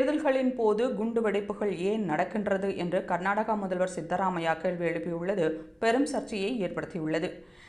தேர்தல்களின் போது குண்டுவெடிப்புகள் ஏன் நடக்கின்றது என்று கர்நாடகா முதல்வர் சித்தராமையா கேள்வி எழுப்பியுள்ளது. பெரும் சர்ச்சையை ஏற்படுத்தியுள்ளது.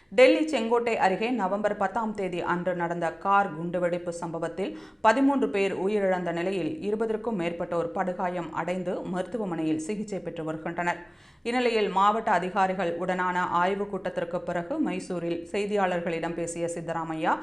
டெல்லி செங்கோட்டை அருகே நவம்பர் பத்தாம் தேதி அன்று நடந்த கார் குண்டுவெடிப்பு சம்பவத்தில் பதிமூன்று பேர் உயிரிழந்த நிலையில் இருபதற்கும் மேற்பட்டோர் படுகாயம் அடைந்து மருத்துவமனையில் சிகிச்சை பெற்று வருகின்றனர். இந்நிலையில் மாவட்ட அதிகாரிகள் உடனான ஆய்வுக் கூட்டத்திற்கு பிறகு மைசூரில் செய்தியாளர்களிடம் பேசிய சித்தராமையா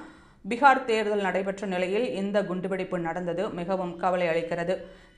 பீகார் தேர்தல் நடைபெற்ற நிலையில் இந்த குண்டுவெடிப்பு நடந்தது மிகவும் கவலை அளிக்கிறது.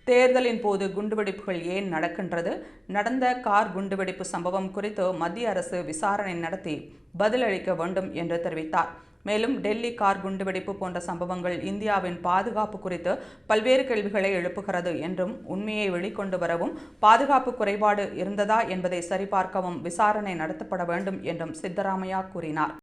தேர்தலின் போது குண்டுவெடிப்புகள் ஏன் நடக்கின்றது? நடந்த கார் குண்டுவெடிப்பு சம்பவம் குறித்து மத்திய அரசு விசாரணை நடத்தி பதிலளிக்க வேண்டும் என்று தெரிவித்தார். மேலும் டெல்லி கார் குண்டுவெடிப்பு போன்ற சம்பவங்கள் இந்தியாவின் பாதுகாப்பு குறித்து பல்வேறு கேள்விகளை எழுப்புகிறது என்றும் உண்மையை வெளிக்கொண்டு வரவும் பாதுகாப்பு குறைபாடு இருந்ததா என்பதை சரிபார்க்கவும் விசாரணை நடத்தப்பட வேண்டும் என்றும் சித்தராமையா கூறினார்.